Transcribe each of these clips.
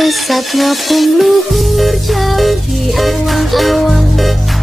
Mesatnya ngapung luhur jauh di awang-awang.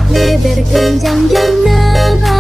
Leber genjang jam nabang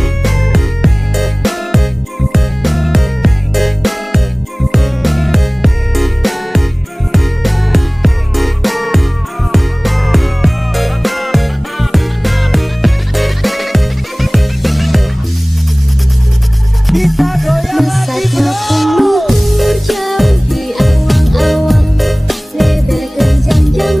London.